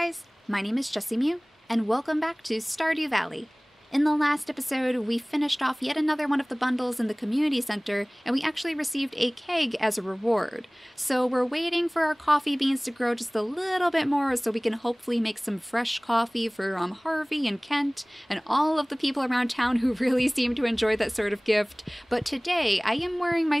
guys, my name is JessiMew, and welcome back to Stardew Valley. In the last episode, we finished off yet another one of the bundles in the community center, and we actually received a keg as a reward. So we're waiting for our coffee beans to grow just a little bit more so we can hopefully make some fresh coffee for um, Harvey and Kent and all of the people around town who really seem to enjoy that sort of gift. But today, I am wearing my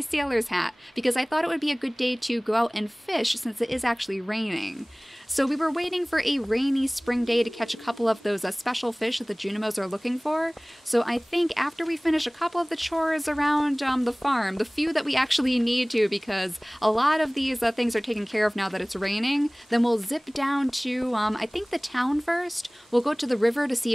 sailor's hat because I thought it would be a good day to go out and fish since it is actually raining. So we were waiting for a rainy spring day to catch a couple of those uh, special fish that the Junimos are looking for. So I think after we finish a couple of the chores around um, the farm, the few that we actually need to, because a lot of these uh, things are taken care of now that it's raining, then we'll zip down to, um, I think the town first. We'll go to the river to see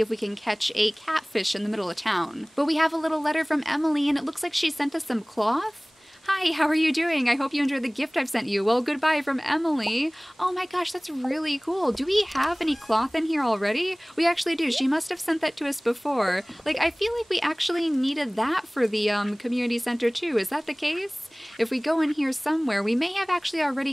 if we can catch a catfish in the middle of town. But we have a little letter from Emily, and it looks like she sent us some cloth. Hi, how are you doing? I hope you enjoyed the gift I've sent you. Well, goodbye from Emily. Oh my gosh, that's really cool. Do we have any cloth in here already? We actually do. She must have sent that to us before. Like, I feel like we actually needed that for the um, community center too. Is that the case? If we go in here somewhere, we may have actually already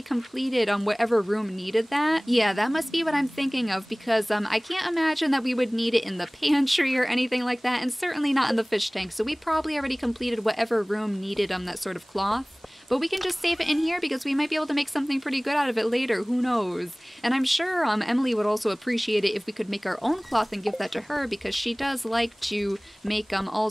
completed on um, whatever room needed that. Yeah, that must be what I'm thinking of because um, I can't imagine that we would need it in the pantry or anything like that, and certainly not in the fish tank. So we probably already completed whatever room needed um, that sort of cloth cloth but we can just save it in here because we might be able to make something pretty good out of it later, who knows. And I'm sure um, Emily would also appreciate it if we could make our own cloth and give that to her because she does like to make um, all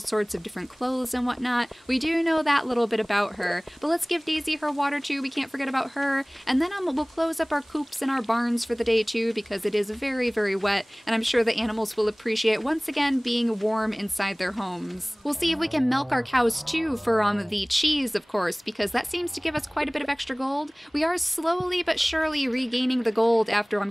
sorts of different clothes and whatnot. We do know that little bit about her. But let's give Daisy her water too, we can't forget about her. And then um, we'll close up our coops and our barns for the day too because it is very, very wet. And I'm sure the animals will appreciate once again being warm inside their homes. We'll see if we can milk our cows too for um, the cheese, of course, because that's seems to give us quite a bit of extra gold. We are slowly but surely regaining the gold after I'm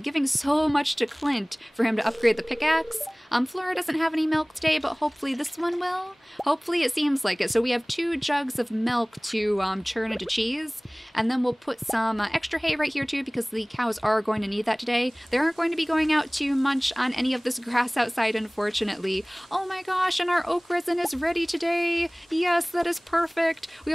giving so much to Clint for him to upgrade the pickaxe. Um, Flora doesn't have any milk today, but hopefully this one will. Hopefully it seems like it. So we have two jugs of milk to um, churn into cheese, and then we'll put some uh, extra hay right here too because the cows are going to need that today. They aren't going to be going out to munch on any of this grass outside, unfortunately. Oh my gosh, and our oak resin is ready today. Yes, that is perfect. We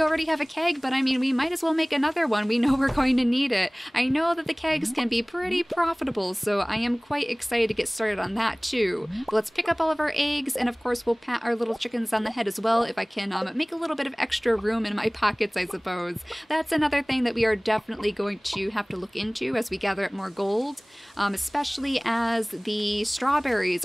already have a keg, but I mean, we might as well make another one. We know we're going to need it. I know that the kegs can be pretty profitable, so I am quite excited to get started on that too. Let's pick up all of our eggs, and of course we'll pat our little chickens on the head as well if I can um, make a little bit of extra room in my pockets, I suppose. That's another thing that we are definitely going to have to look into as we gather up more gold, um, especially as the strawberries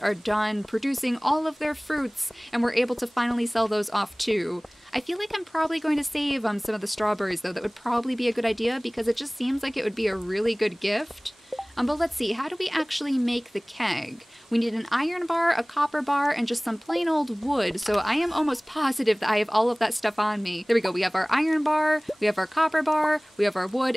are done producing all of their fruits, and we're able to finally sell those off too. I feel like I'm probably going to save um, some of the strawberries though. That would probably be a good idea because it just seems like it would be a really good gift. Um, but let's see, how do we actually make the keg? We need an iron bar, a copper bar, and just some plain old wood. So I am almost positive that I have all of that stuff on me. There we go. We have our iron bar, we have our copper bar, we have our wood,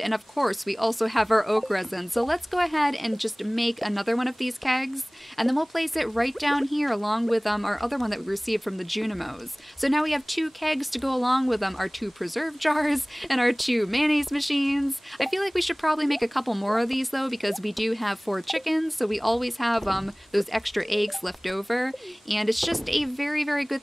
and of course we also have our oak resin. So let's go ahead and just make another one of these kegs, and then we'll place it right down here along with um, our other one that we received from the Junimos. So now we have two kegs to go along with um, our two preserve jars and our two mayonnaise machines. I feel like we should probably make a couple more of these though because we do have four chickens, so we always have um, those extra eggs left over. And it's just a very, very good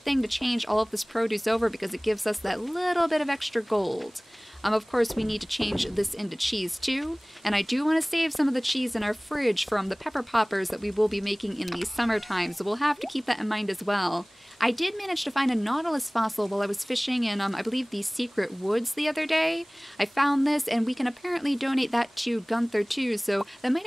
thing to change all of this produce over because it gives us that little bit of extra gold. Um, of course, we need to change this into cheese too. And I do want to save some of the cheese in our fridge from the pepper poppers that we will be making in the summertime, so we'll have to keep that in mind as well. I did manage to find a nautilus fossil while I was fishing in, um, I believe, the secret woods the other day. I found this, and we can apparently donate that to Gunther too, so that might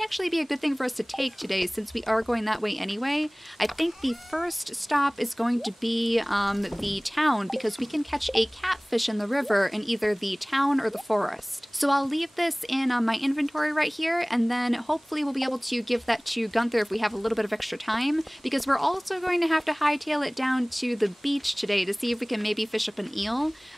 actually be a good thing for us to take today since we are going that way anyway. I think the first stop is going to be um, the town because we can catch a catfish in the river in either the town or the forest. So I'll leave this in uh, my inventory right here, and then hopefully we'll be able to give that to Gunther if we have a little bit of extra time, because we're also going to have to hightail it down to the beach today to see if we can maybe fish up an eel.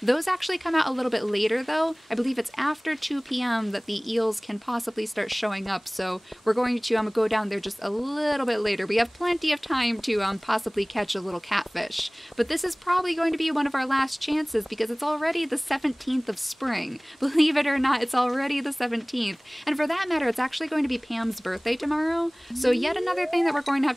Those actually come out a little bit later though. I believe it's after 2 p.m. that the eels can possibly start showing up, so we're going to um, go down there just a little bit later. We have plenty of time to um, possibly catch a little catfish, but this is probably going to be one of our last chances because it's already the 17th of spring. Believe it or not, it's already the 17th. And for that matter, it's actually going to be Pam's birthday tomorrow. So yet another thing that we're going to have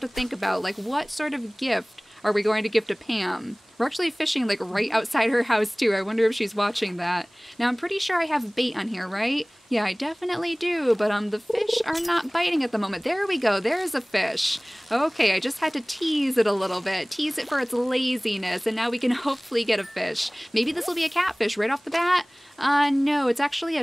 to think about, like what sort of gift are we going to give to Pam? We're actually fishing like right outside her house too. I wonder if she's watching that. Now I'm pretty sure I have bait on here, right? Yeah, I definitely do, but um, the fish are not biting at the moment. There we go, there's a fish. Okay, I just had to tease it a little bit, tease it for its laziness, and now we can hopefully get a fish. Maybe this will be a catfish right off the bat? Uh, no, it's actually a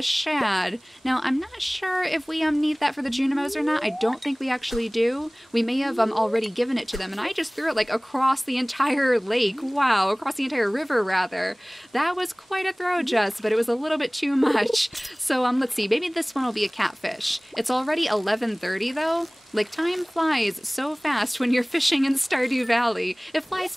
shad. Now, I'm not sure if we um need that for the Junimos or not. I don't think we actually do. We may have um already given it to them, and I just threw it like across the entire lake. Wow, across the entire river, rather. That was quite a throw, Jess, but it was a little bit too much. So, um, let's see. Maybe this one will be a catfish. It's already 11.30, though. Like, time flies so fast when you're fishing in Stardew Valley. It flies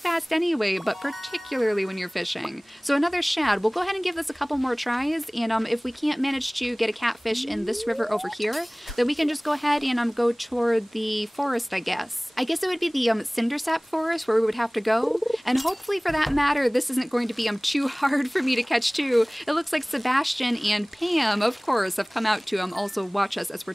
fast anyway, but particularly when you're fishing. So another shad. We'll go ahead and give this a couple more tries, and um, if we can't manage to get a catfish in this river over here, then we can just go ahead and um, go toward the forest, I guess. I guess it would be the um, Cindersap forest where we would have to go, and hopefully for that matter, this isn't going to be um, too hard for me to catch too. It looks like Sebastian and Pam, of course, have come out to um, also watch us as we're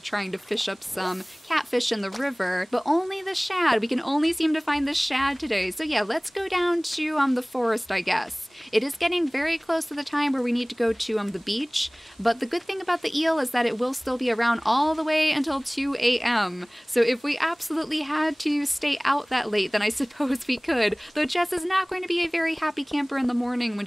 trying to fish up some catfish in the river, but only the shad. We can only seem to find the shad today. So yeah, let's go down to um the forest, I guess. It is getting very close to the time where we need to go to um, the beach, but the good thing about the eel is that it will still be around all the way until 2 a.m. So if we absolutely had to stay out that late, then I suppose we could, though Jess is not going to be a very happy camper in the morning when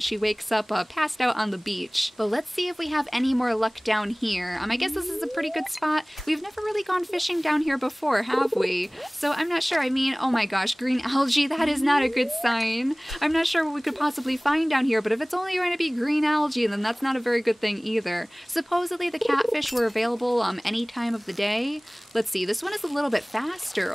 she wakes up uh, passed out on the beach. But let's see if we have any more luck down here. Um, I guess this is a pretty good spot. We've never really gone fishing down here before, have we? So I'm not sure. I mean, oh my gosh, green algae, that is not a good sign. I'm not sure what we could possibly find down here, but if it's only going to be green algae, then that's not a very good thing either. Supposedly the catfish were available um, any time of the day. Let's see, this one is a little bit faster.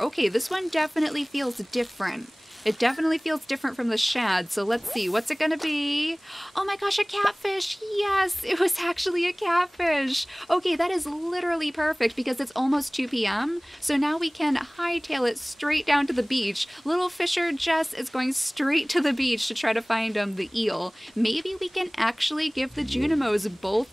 Okay, this one definitely feels different. It definitely feels different from the shad, so let's see. What's it gonna be? Oh my gosh, a catfish! Yes, it was actually a catfish! Okay, that is literally perfect because it's almost 2 p.m., so now we can hightail it straight down to the beach. Little Fisher Jess is going straight to the beach to try to find um, the eel. Maybe we can actually give the Junimos both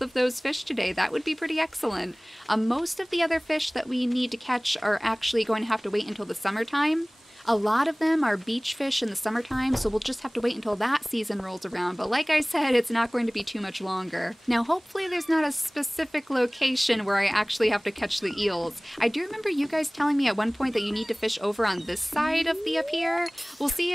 of those fish today. That would be pretty excellent. Um, most of the other fish that we need to catch are actually going to have to wait until the summertime. A lot of them are beach fish in the summertime, so we'll just have to wait until that season rolls around. But like I said, it's not going to be too much longer. Now, hopefully there's not a specific location where I actually have to catch the eels. I do remember you guys telling me at one point that you need to fish over on this side of the pier. We'll see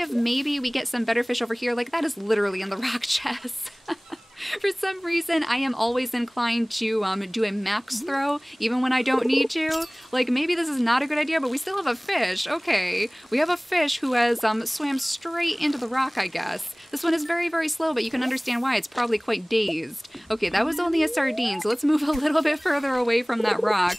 if maybe we get some better fish over here. Like, that is literally in the rock chest. For some reason, I am always inclined to um, do a max throw, even when I don't need to. Like, maybe this is not a good idea, but we still have a fish. Okay. We have a fish who has um, swam straight into the rock, I guess. This one is very, very slow, but you can understand why. It's probably quite dazed. Okay, that was only a sardine, so let's move a little bit further away from that rock.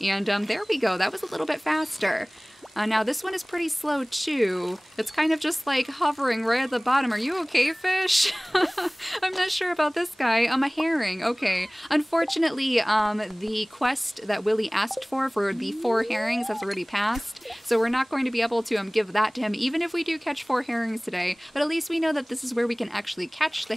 And um, there we go. That was a little bit faster. Uh, now this one is pretty slow too. It's kind of just like hovering right at the bottom. Are you okay, fish? I'm not sure about this guy. I'm a herring. Okay. Unfortunately, um, the quest that Willy asked for for the four herrings has already passed, so we're not going to be able to um, give that to him, even if we do catch four herrings today. But at least we know that this is where we can actually catch the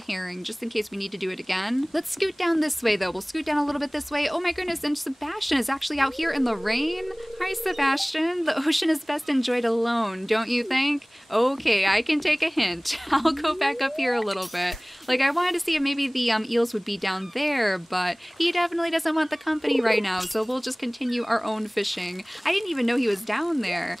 herring, just in case we need to do it again. Let's scoot down this way, though. We'll scoot down a little bit this way. Oh my goodness, and Sebastian is actually out here in the rain. Hi, Sebastian. The ocean is best enjoyed alone, don't you think? Okay, I can take a hint. I'll go back up here a little bit. Like, I wanted to see if maybe the um, eels would be down there, but he definitely doesn't want the company right now, so we'll just continue our own fishing. I didn't even know he was down there.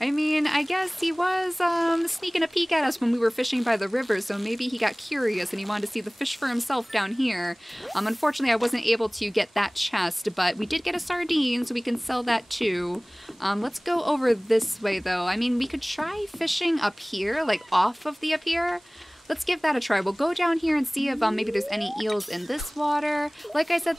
I mean, I guess he was um, sneaking a peek at us when we were fishing by the river, so maybe he got curious and he wanted to see the fish for himself down here. Um, unfortunately, I wasn't able to get that chest, but we did get a sardine, so we can sell that too. Um, let's go over this way, though. I mean, we could try fishing up here, like off of the up here. Let's give that a try. We'll go down here and see if um, maybe there's any eels in this water. Like I said,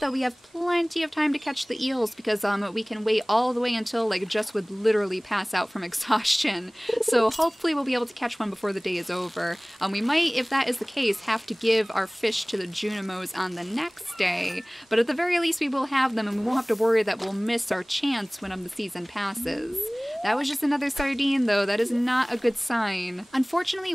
though, we have plenty of time to catch the eels because um, we can wait all the way until like Jess would literally pass out from exhaustion. So hopefully we'll be able to catch one before the day is over. Um, we might, if that is the case, have to give our fish to the Junimos on the next day. But at the very least, we will have them and we won't have to worry that we'll miss our chance when um, the season passes. That was just another sardine, though. That is not a good sign. Unfortunately,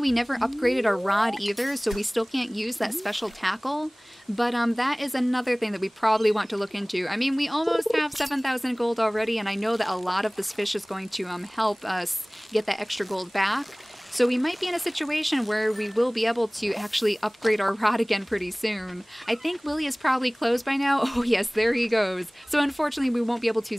we never upgraded our rod either, so we still can't use that special tackle. But um, that is another thing that we probably want to look into. I mean, we almost have 7,000 gold already, and I know that a lot of this fish is going to um, help us get that extra gold back. So we might be in a situation where we will be able to actually upgrade our rod again pretty soon. I think Willy is probably closed by now. Oh yes, there he goes. So unfortunately we won't be able to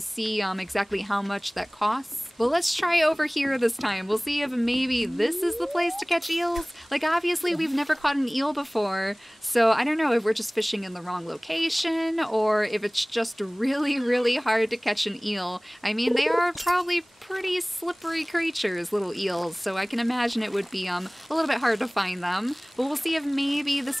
see um, exactly how much that costs. Well, let's try over here this time. We'll see if maybe this is the place to catch eels. Like, obviously, we've never caught an eel before, so I don't know if we're just fishing in the wrong location or if it's just really, really hard to catch an eel. I mean, they are probably pretty slippery creatures, little eels, so I can imagine it would be um a little bit hard to find them. But we'll see if maybe this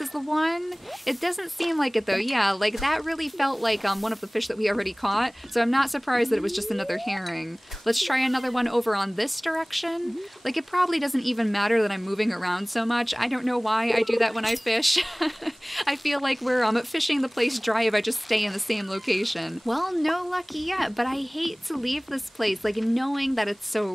is the one. It doesn't seem like it though. Yeah, like that really felt like um one of the fish that we already caught, so I'm not surprised that it was just another herring. Let's try another one over on this direction. Like it probably doesn't even matter that I'm moving around so much. I don't know why I do that when I fish. I feel like we're um fishing the place dry if I just stay in the same location. Well, no luck yet, but I hate to leave this place. Like knowing that it's so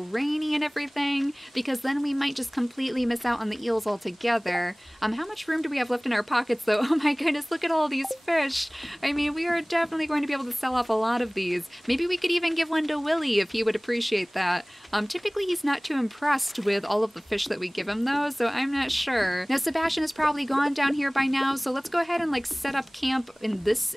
rainy and everything, because then we might just completely miss out on the eels altogether. Um, how much room do we have left in our pockets though? Oh my goodness, look at all these fish. I mean, we are definitely going to be able to sell off a lot of these. Maybe we could even give one to Willy if he would appreciate that. Um, typically he's not too impressed with all of the fish that we give him though, so I'm not sure. Now Sebastian is probably gone down here by now, so let's go ahead and like set up camp in this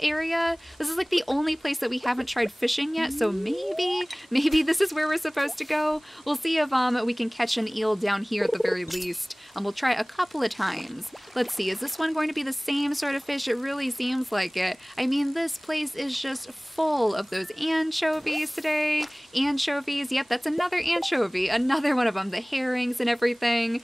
area. This is like the only place that we haven't tried fishing yet, so maybe, maybe this is where we're supposed to go. We'll see if um, we can catch an eel down here at the very least. And um, we'll try a couple of times. Let's see, is this one going to be the same sort of fish? It really seems like it. I mean, this place is just full of those anchovies today. Anchovies, yep, that's another anchovy. Another one of them, the herrings and everything.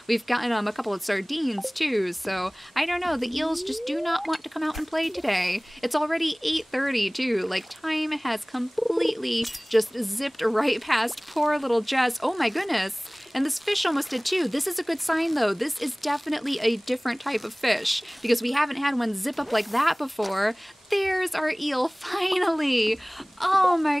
We've gotten um, a couple of sardines too, so I don't know. The eels just do not want to come out and play today. It's already 8.30 too. Like, time has completely just zipped right past past poor little Jess. Oh my goodness. And this fish almost did too. This is a good sign though. This is definitely a different type of fish because we haven't had one zip up like that before. There's our eel, finally! Oh my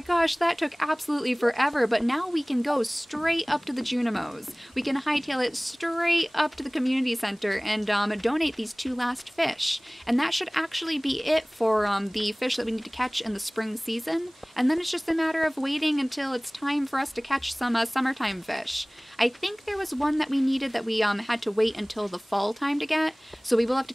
gosh, that took absolutely forever, but now we can go straight up to the Junimos. We can hightail it straight up to the community center and um, donate these two last fish. And that should actually be it for um, the fish that we need to catch in the spring season. And then it's just a matter of waiting until it's time for us to catch some uh, summertime fish. I think there was one that we needed that we um, had to wait until the fall time to get, so we will have to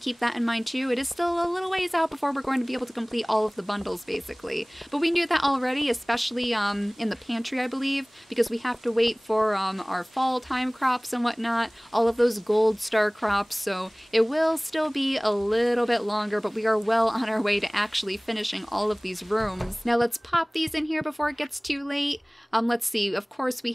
keep that in mind too. It is still a little ways out before we're going to be able to complete all of the bundles basically. But we knew that already, especially um, in the pantry I believe, because we have to wait for um, our fall time crops and whatnot, all of those gold star crops, so it will still be a little bit longer, but we are well on our way to actually finishing all of these rooms. Now let's pop these in here before it gets too late. Um, let's see, of course we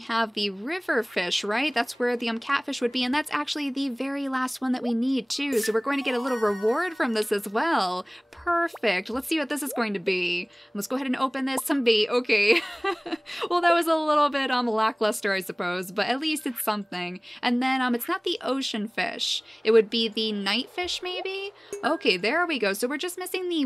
have the river fish, right? That's where the um, catfish would be, and that's actually the very last one that we need too, so we're going to get a little reward from this as well. Perfect. Let's see what this is going to be. Let's go ahead and open this. Some bait. Okay. well, that was a little bit um lackluster, I suppose, but at least it's something. And then um, it's not the ocean fish. It would be the night fish, maybe? Okay, there we go. So we're just missing the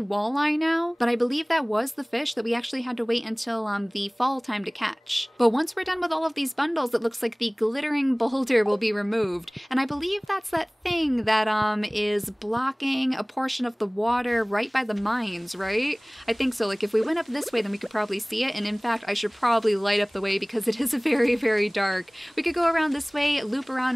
walleye now, but I believe that was the fish that we actually had to wait until um the fall time to catch. But once we're done with all of these bundles, it looks like the glittering boulder will be removed. And I believe that's that thing that um is blocking a portion of the water right by the mines, right? I think so. Like if we went up this way, then we could probably see it. And in fact, I should probably light up the way because it is very, very dark. We could go around this way, loop around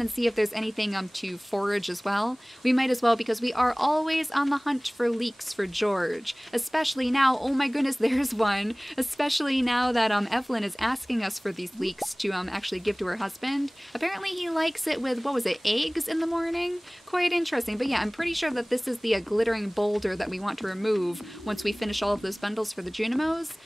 and see if there's anything um to forage as well. We might as well because we are always on the hunt for leeks for George. Especially now, oh my goodness, there's one. Especially now that um Evelyn is asking us for these leeks to um actually give to her husband. Apparently he likes it with, what was it, eggs in the morning? Quite interesting. But yeah, I'm pretty sure that this is the uh, glittering boulder that we want to remove once we finish all of those bundles for the Junimos.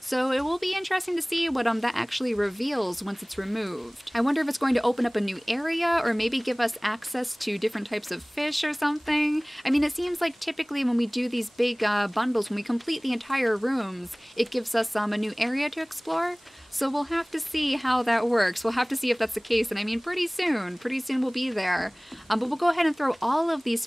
So it will be interesting to see what um that actually reveals once it's removed. I wonder if it's going to open up a new area or maybe give us access to different types of fish or something. I mean, it seems like typically when we do these big uh, bundles, when we complete the entire rooms, it gives us um, a new area to explore. So we'll have to see how that works. We'll have to see if that's the case, and I mean pretty soon. Pretty soon we'll be there. Um, but we'll go ahead and throw all of these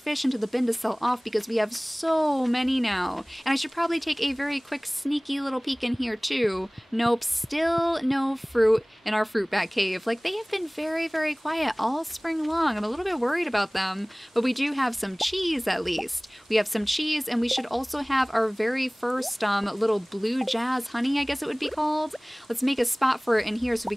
fish into the bin to sell off because we have so many now. And I should probably take a very quick sneaky little peek in here too. Nope, still no fruit in our fruit bat cave. Like they have been very, very quiet all spring long. I'm a little bit worried about them, but we do have some cheese at least. We have some cheese and we should also have our very first um, little blue jazz honey, I guess it would be called. Let's make a spot for it in here so we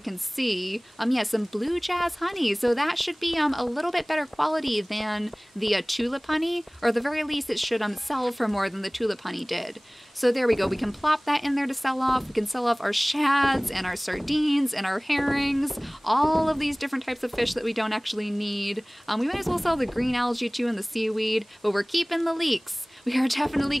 can see. Um, yeah, some blue jazz honey. So that should be um, a little bit better quality than the uh, tulip honey, or the very least it should um, sell for more than the tulip honey did. So there we go. We can plop that in there to sell off. We can sell off our shads and our sardines and our herrings, all of these different types of fish that we don't actually need. Um, we might as well sell the green algae too and the seaweed, but we're keeping the leeks. We are definitely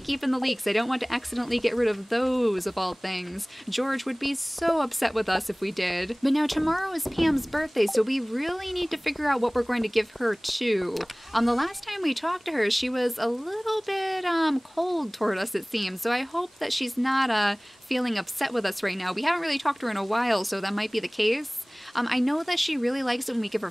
keeping the leeks. I don't want to accidentally get rid of those, of all things. George would be so upset with us if we did. But now tomorrow is Pam's birthday, so we really need to figure out what we're going to give her too. Um, the last time we talked to her, she was a little bit um, cold toward us, it seems. So I hope that she's not uh, feeling upset with us right now. We haven't really talked to her in a while, so that might be the case. Um, I know that she really likes it when we give her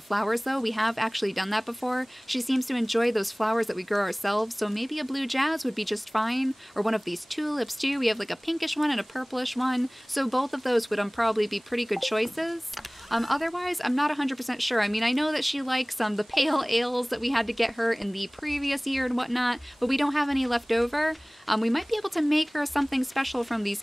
flowers, though. We have actually done that before. She seems to enjoy those flowers that we grow ourselves, so maybe a blue jazz would be just fine. Or one of these tulips, too. We have like a pinkish one and a purplish one, so both of those would um, probably be pretty good choices. Um, otherwise, I'm not 100% sure. I mean, I know that she likes um, the pale ales that we had to get her in the previous year and whatnot, but we don't have any left over. Um, we might be able to make her something special from these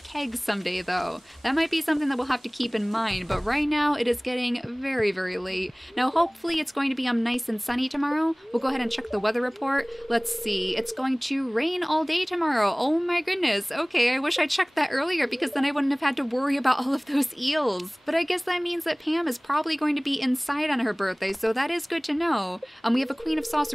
kegs someday, though. That might be something that we'll have to keep in mind, but right now it is getting very, very late. Now, hopefully it's going to be um, nice and sunny tomorrow. We'll go ahead and check the weather report. Let's see. It's going to rain all day tomorrow. Oh my goodness. Okay, I wish I checked that earlier because then I wouldn't have had to worry about all of those eels. But I guess that means that Pam is probably going to be inside on her birthday, so that is good to know. Um, we have a Queen of Sauce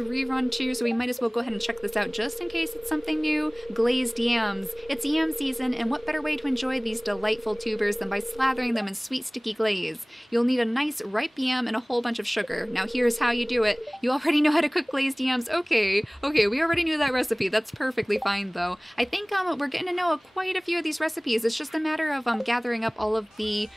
rerun too, so we might as well go ahead and check this out just in case it's something new glazed yams. It's yam season, and what better way to enjoy these delightful tubers than by slathering them in sweet sticky glaze? You'll need a nice ripe yam and a whole bunch of sugar. Now here's how you do it. You already know how to cook glazed yams. Okay, okay, we already knew that recipe. That's perfectly fine though. I think um, we're getting to know quite a few of these recipes. It's just a matter of um, gathering up all of the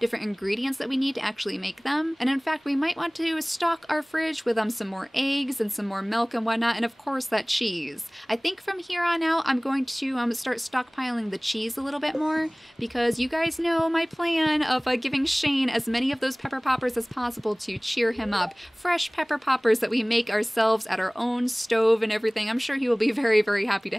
different ingredients that we need to actually make them. And in fact, we might want to stock our fridge with um, some more eggs and some more milk and whatnot, and of course that cheese. I think from here on out, I'm going to um, start stockpiling the cheese a little bit more because you guys know my plan of uh, giving Shane as many of those pepper poppers as possible to cheer him up. Fresh pepper poppers that we make ourselves at our own stove and everything. I'm sure he will be very, very happy to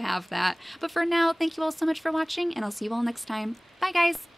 have that. But for now, thank you all so much for watching, and I'll see you all next time. Bye, guys!